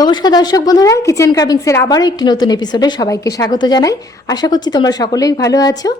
নমস্কার দর্শক বন্ধুরা কিচেন কার্ভিংসের আবারও একটি নতুন এপিসোডে সবাইকে স্বাগত জানাই। আশা করছি তোমরা সকলেই ভালো আছো,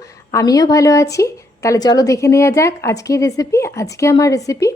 আমিও ভালো আছি। তাহলে চলো দেখে নেওয়া যাক আজকের রেসিপি আজকে আমার রেসিপি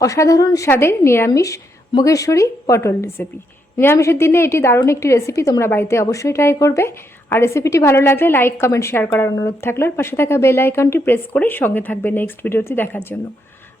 অসাধারণ স্বাদের নিরামিষ মুগেশ্বরী পটল রেসিপি নিরামিষের দিনে এটি দারুণ একটি রেসিপি তোমরা বাড়িতে অবশ্যই ট্রাই করবে। আর রেসিপিটি ভালো লাগলে লাইক কমেন্ট শেয়ার করার অনুরোধ থাকলে পাশে থাকা বেল আইকনটি প্রেস করে সঙ্গে থাকবে নেক্সট ভিডিওটি দেখার জন্য।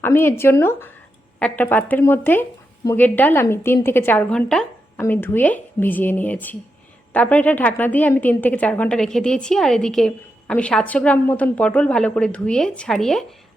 আমি এর জন্য একটা পাত্রের মধ্যে মুগের ডাল, আমি তিন থেকে চার ঘণ্টা আমি ধুয়ে ভিজিয়ে নিয়েছি। তারপর এটা ঢাকনা দিয়ে আমি তিন থেকে চার ঘণ্টা রেখে দিয়েছি আর এদিকে আমি সাতশো গ্রাম মতন পটল ভালো করে ধুয়ে, ছাড়িয়ে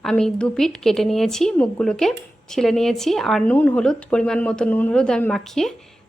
আমি দু পিট কেটে নিয়েছি, মুখগুলোকে ছিলে নিয়েছি আর নুন, হলুদ, পরিমাণ মতো নুন, হলুদ আমি মাখিয়ে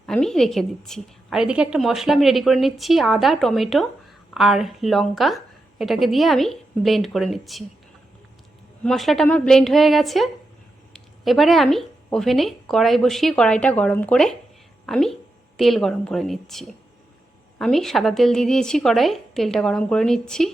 আমি রেখে দিচ্ছি। আর এদিকে একটা মশলা আমি রেডি করে নিচ্ছি, আদা, টমেটো আর লঙ্কা, এটাকে দিয়ে আমি ব্লেন্ড করে নিচ্ছি। মশলাটা আমার ব্লেন্ড হয়ে গেছে। এবারে আমি ওভেনে কড়াই বসিয়ে কড়াইটা গরম করে আমি তেল গরম করে নিচ্ছি। আমি সাদা তেল দিয়ে দিয়েছি কড়াইয়ে, তেলটা গরম করে নিচ্ছি।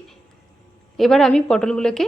এবার আমি পটলগুলোকে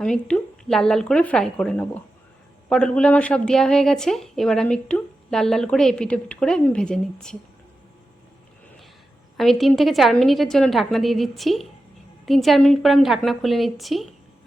আমি একটু লাল লাল করে ফ্রাই করে নেব। পটলগুলো আমার সব দেওয়া হয়ে গেছে, এবার আমি একটু লাল লাল করে এপিট ওপিট করে আমি ভেজে নিচ্ছি। আমি তিন থেকে চার মিনিটের জন্য ঢাকনা দিয়ে দিচ্ছি। তিন চার মিনিট পর আমি ঢাকনা খুলে নিচ্ছি।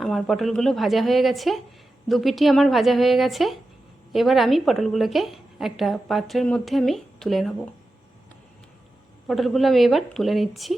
আমার পটলগুলো ভাজা হয়ে গেছে, দু পিটি আমার ভাজা হয়ে গেছে। এবার আমি পটলগুলোকে একটা পাত্রের মধ্যে আমি তুলে নেব। পটলগুলো আমি এবার তুলে নিচ্ছি।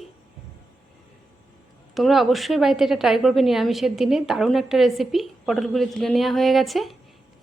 তোমরা অবশ্যই বাড়িতে এটা ট্রাই করবে নিরামিষের দিনে। দারুণ একটা রেসিপি পটলগুলি তুলে নেওয়া হয়ে গেছে।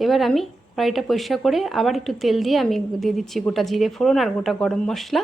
এবার আমি কড়াইটা পরিষ্কার করে আবার একটু তেল দিয়ে আমি দিয়ে দিচ্ছি গোটা জিরে ফোড়ন আর গোটা গরম মশলা।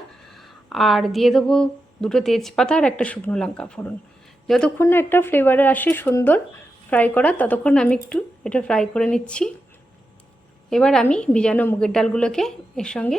আর দিয়ে দেবো দুটো তেজপাতা আর একটা শুকনো লঙ্কা ফোড়ন। যতক্ষণ না একটা ফ্লেভারে আসে সুন্দর ফ্রাই করা, ততক্ষণ আমি একটু এটা ফ্রাই করে নিচ্ছি। এবার আমি ভিজানো মুগের ডালগুলোকে এর সঙ্গে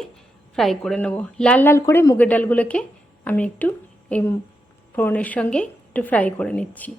ফ্রাই করে নেব। লাল লাল করে মুগের ডালগুলোকে আমি একটু এই ফোড়নের সঙ্গে একটু ফ্রাই করে নিচ্ছি।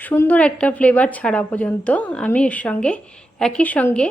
সুন্দর একটা ফ্লেভার ছাড়া পর্যন্ত আমি এর সঙ্গে, একই সঙ্গে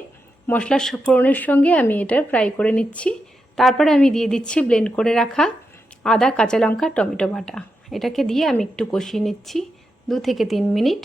মশলার ফোড়নের সঙ্গে আমি এটা ফ্রাই করে নিচ্ছি। তারপরে আমি দিয়ে দিচ্ছি ব্লেন্ড করে রাখা আদা, কাঁচা লঙ্কা, টমেটো বাটা। এটাকে দিয়ে আমি একটু কষিয়ে নিচ্ছি দু থেকে তিন মিনিট।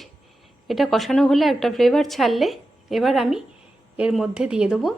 এটা কষানো হলে একটা ফ্লেভার ছাড়লে এবার আমি এর মধ্যে দিয়ে দেবো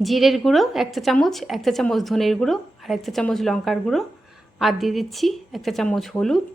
জিরের গুঁড়ো, এক চা চামচ, এক চা চামচ ধনের গুঁড়ো আর এক চা চামচ লঙ্কার গুঁড়ো। আর দিয়ে দিচ্ছি এক চা চামচ হলুদ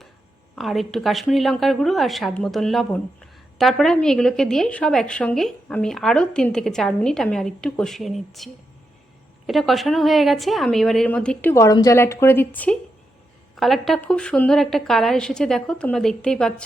আর একটু কাশ্মীরি লঙ্কার গুঁড়ো আর স্বাদ মতন লবণ। তারপরে আমি এগুলোকে দিয়ে সব একসঙ্গে আমি আরও তিন থেকে চার মিনিট আমি আর একটু কষিয়ে নিচ্ছি। এটা কষানো হয়ে গেছে, আমি এবার এর মধ্যে একটু গরম জল অ্যাড করে দিচ্ছি। কালারটা খুব সুন্দর একটা কালার এসেছে, দেখো তোমরা দেখতেই পাচ্ছ।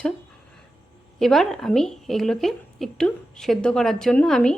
এবার আমি এগুলোকে একটু সেদ্ধ করার জন্য আমি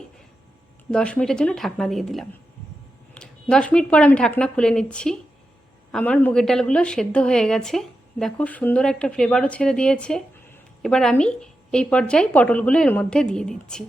দশ মিনিটের জন্য ঢাকনা দিয়ে দিলাম। দশ মিনিট পর আমি ঢাকনা খুলে নিচ্ছি। আমার মুগের ডালগুলো সেদ্ধ হয়ে গেছে। দেখো সুন্দর একটা ফ্লেভারও ছেড়ে দিয়েছে। এবার আমি এই পর্যায়ে পটলগুলো এর মধ্যে দিয়ে দিচ্ছি।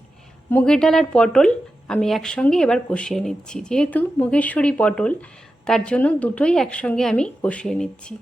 মুগের ডাল আর পটল আমি একসঙ্গে এবার কষিয়ে নিচ্ছি। যেহেতু মুগেশ্বরী পটল, তার জন্য দুটোই একসঙ্গে আমি কষিয়ে নিচ্ছি।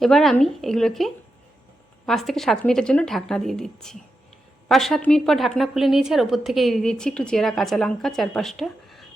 এবার আমি এগুলোকে পাঁচ থেকে সাত মিনিটের জন্য ঢাকনা দিয়ে দিচ্ছি। পাঁচ সাত মিনিট পর ঢাকনা খুলে নিয়েছি আর ওপর থেকে দিয়ে দিচ্ছি একটু চেরা কাঁচা লঙ্কা চার পাঁচটা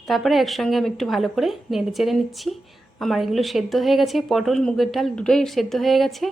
তারপরে একসঙ্গে আমি একটু ভালো করে নেড়ে চেড়ে নিচ্ছি। আমার এগুলো সেদ্ধ হয়ে গেছে, পটল, মুগের ডাল দুটোই সেদ্ধ হয়ে গেছে।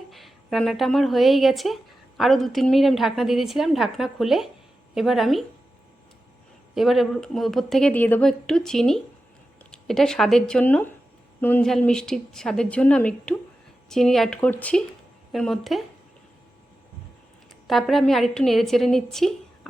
রান্নাটা আমার হয়েই গেছে। আরও দু তিন মিনিট আমি ঢাকনা দিয়ে দিয়েছিলাম, ঢাকনা খুলে এবার আমি এবার ওপর থেকে দিয়ে দেবো একটু চিনি। এটা স্বাদের জন্য, নুন, ঝাল, মিষ্টির স্বাদের জন্য আমি একটু চিনি অ্যাড করছি। এর মধ্যে তারপরে আমি আরেকটু নেড়ে চেড়ে নিচ্ছি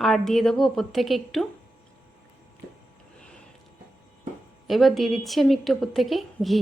আর দিয়ে দেবো ওপর থেকে একটু। এবার দিয়ে দিচ্ছি আমি একটু ওপর থেকে ঘি।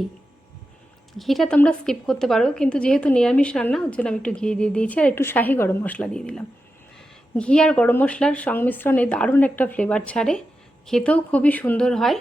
ঘিটা তোমরা স্কিপ করতে পারো, কিন্তু যেহেতু নিরামিষ রান্না, ওর জন্য আমি একটু ঘি দিয়ে দিয়েছি আর একটু শাহি গরম মশলা দিয়ে দিলাম। ঘি আর গরম মশলার সংমিশ্রণে দারুণ একটা ফ্লেভার ছাড়ে, খেতেও খুবই সুন্দর হয়।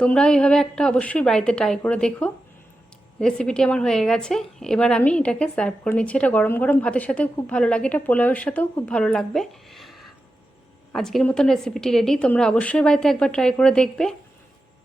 তোমরা এইভাবে একটা অবশ্যই বাড়িতে ট্রাই করে দেখো। রেসিপিটি আমার হয়ে গেছে। এবার আমি এটাকে সার্ভ করে নিচ্ছি। এটা গরম গরম ভাতের সাথেও খুব ভালো লাগে। এটা পোলাওয়ের সাথেও খুব ভালো লাগবে। আজকের মতন রেসিপিটি রেডি তোমরা অবশ্যই বাড়িতে একবার ট্রাই করে দেখবে।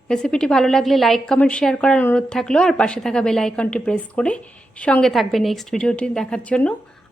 রেসিপিটি ভালো লাগলে লাইক কমেন্ট শেয়ার করার অনুরোধ থাকল। আর পাশে থাকা বেল আইকনটি প্রেস করে সঙ্গে থাকবে নেক্সট ভিডিওটি দেখার জন্য।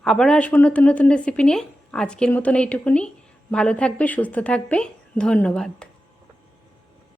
আবারও আসব নতুন নতুন রেসিপি নিয়ে। আজকের মতন এইটুকুনি। ভালো থাকবে, সুস্থ থাকবে। ধন্যবাদ।